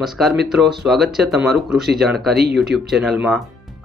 નમસ્કાર મિત્રો, સ્વાગત છે તમારું કૃષિ જાણકારી યુટ્યુબ ચેનલમાં.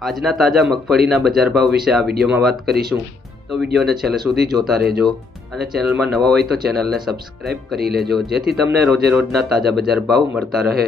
આજના તાજા મગફળીના બજાર ભાવ વિશે આ વિડીયોમાં વાત કરીશું. તો વિડીયોને છેલ્લે સુધી જોતા રહેજો અને ચેનલમાં નવા હોય તો ચેનલને સબસ્ક્રાઇબ કરી લેજો, જેથી તમને રોજે રોજના તાજા બજાર ભાવ મળતા રહે.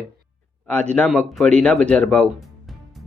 આજના મગફળીના બજાર ભાવ.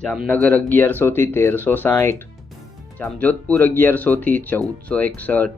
જામનગર અગિયારસોથી તેરસો સાઠ જામજોધપુર અગિયારસોથી ચૌદસો એકસઠ.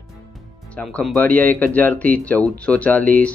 જામખંભાળિયા એક હજારથી ચૌદસો ચાલીસ.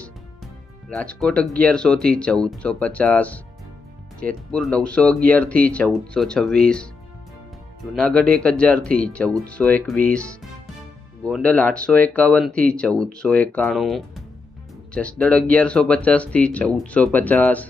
રાજકોટ અગિયારસોથી ચૌદસો પચાસ, જેતપુર નવસો અગિયારથી ચૌદસો છવ્વીસ, જુનાગઢ એક હજારથી ચૌદસો એકવીસ, ગોંડલ આઠસો એકાવનથી ચૌદસો એકાણું જસદળ અગિયારસો પચાસથી ચૌદસો પચાસ,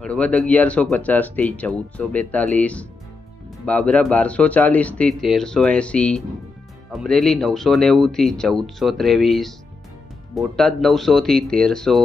હળવદ અગિયારસો પચાસથી ચૌદસો બેતાલીસ, બાબરા બારસો ચાલીસથી તેરસો એંસી, અમરેલી નવસો નેવુંથી ચૌદસો ત્રેવીસ બોટાદ નવસોથી તેરસો,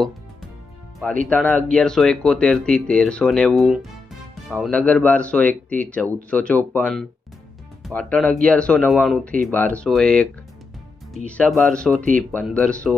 પાલીતાણા અગિયારસો એકોતેરથી તેરસો નેવું, ભાવનગર બારસો એકથી ચૌદસો ચોપન, પાટણ અગિયારસો નવ્વાણુંથી બારસો એક, ડીસા બારસોથી પંદરસો,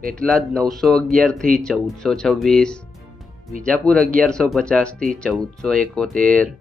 પેટલાદ નવસો અગિયારથી ચૌદસો છવ્વીસ, વિજાપુર અગિયારસો પચાસથી ચૌદસો એકોતેર,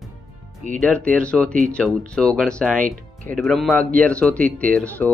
ઈડર તેરસોથી ચૌદસો ઓગણસાઠ, ખેડબ્રહ્મા અગિયારસોથી તેરસો